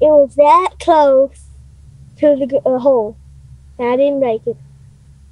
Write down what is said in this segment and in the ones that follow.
it was that close to the uh, hole, and I didn't make it.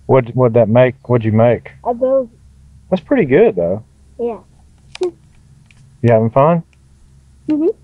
What what'd that make? What'd you make? I bogey. That's pretty good though. Yeah. You having fun? Mhm.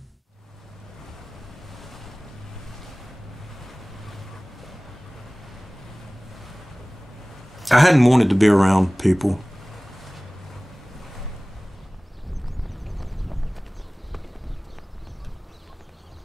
I hadn't wanted to be around people.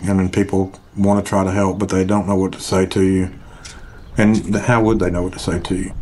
I mean, people want to try to help, but they don't know what to say to you. And how would they know what to say to you?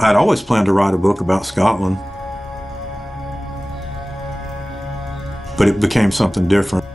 I'd always planned to write a book about Scotland, but it became something different.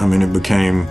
I mean, it became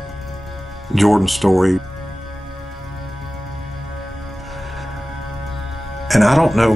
Jordan's story. And I don't know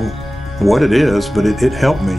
what it is, but it, it helped me.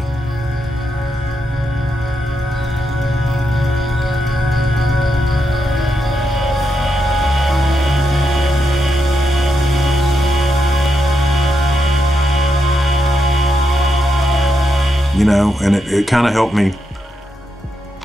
You know, and it, it kind of helped me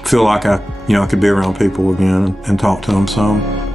feel like I, you know, I could be around people again and, talk to them some.